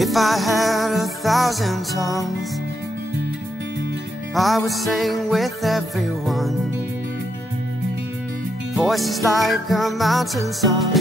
If I had a thousand tongues, I would sing with everyone. Voices like a mountain song.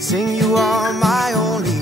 Sing you are my only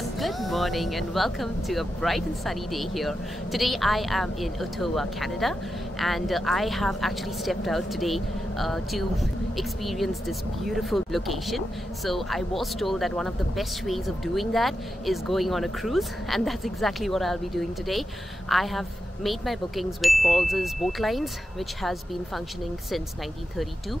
welcome to a bright and sunny day here. Today I am in Ottawa, Canada and I have actually stepped out today uh, to experience this beautiful location. So I was told that one of the best ways of doing that is going on a cruise and that's exactly what I'll be doing today. I have made my bookings with Paul's Boat Lines which has been functioning since 1932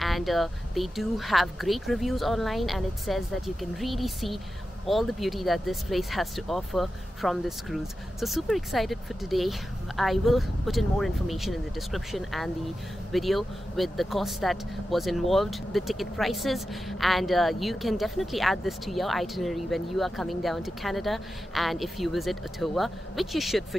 and uh, they do have great reviews online and it says that you can really see all the beauty that this place has to offer from this cruise so super excited for today. I will put in more information in the description and the video with the cost that was involved the ticket prices and uh, you can definitely add this to your itinerary when you are coming down to canada and if you visit ottawa which you should for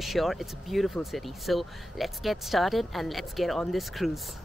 sure. It's a beautiful city. So let's get started and let's get on this cruise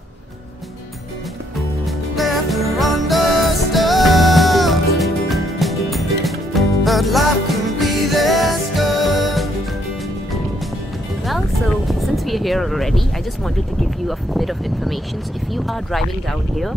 here already, I just wanted to give you a bit of information. So if you are driving down here,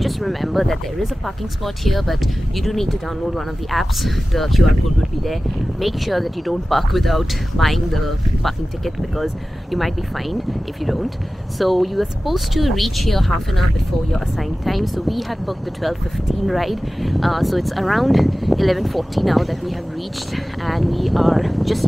just remember that there is a parking spot here, but you do need to download one of the apps. The QR code would be there. Make sure that you don't park without buying the parking ticket because you might be fined if you don't. So you are supposed to reach here half an hour before your assigned time. So we had booked the 12:15 ride. Uh, so it's around 11:40 now that we have reached, and we are just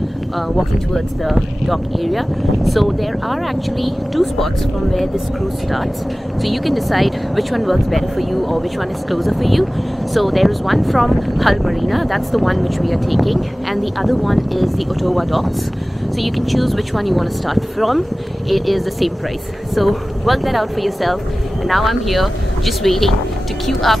uh, walking towards the dock area. So there are actually two spots from where this cruise starts. So you can decide which works better for you or which one is closer for you. So there is one from Hull Marina, that's the one which we are taking, and the other one is the Ottawa docks. So you can choose which one you want to start from. It is the same price. So work that out for yourself. And now I'm here just waiting to queue up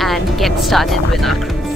and get started with our cruise.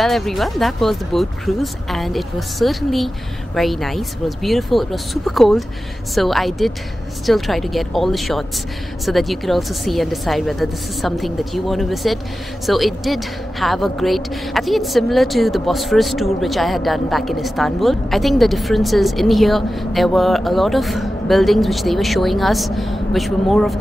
Well everyone that was the boat cruise and it was certainly very nice. It was beautiful. It was super cold. So I did still try to get all the shots so that you could also see and decide whether this is something that you want to visit. So it did have a great I think it's similar to the Bosphorus tour which I had done back in Istanbul. I think the difference is in here there were a lot of buildings which they were showing us which were more of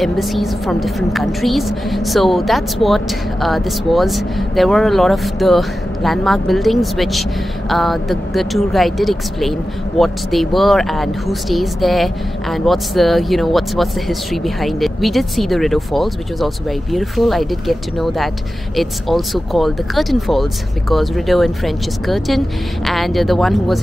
embassies from different countries. So that's what uh, this was. There were a lot of the landmark buildings which uh, the, the tour guide did explain what they were and who stays there and what's the you know what's what's the history behind it. We did see the Rideau Falls which was also very beautiful. I did get to know that it's also called the Curtain Falls because Rideau in French is curtain. And uh, the one who was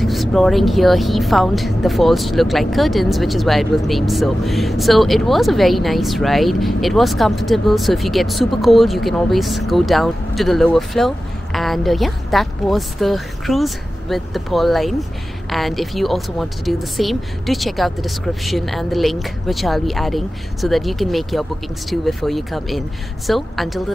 exploring here he found the falls to look like curtains which is why it was named so. So it was a very nice ride. It was comfortable so if you get super cold you can always go down to the lower floor and uh, yeah that was the cruise with the Pearl line. And if you also want to do the same do check out the description and the link which I'll be adding so that you can make your bookings too before you come in. So until the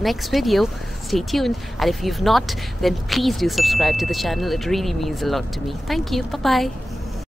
next video stay tuned. And if you've not then please do subscribe to the channel. It really means a lot to me. Thank you. Bye bye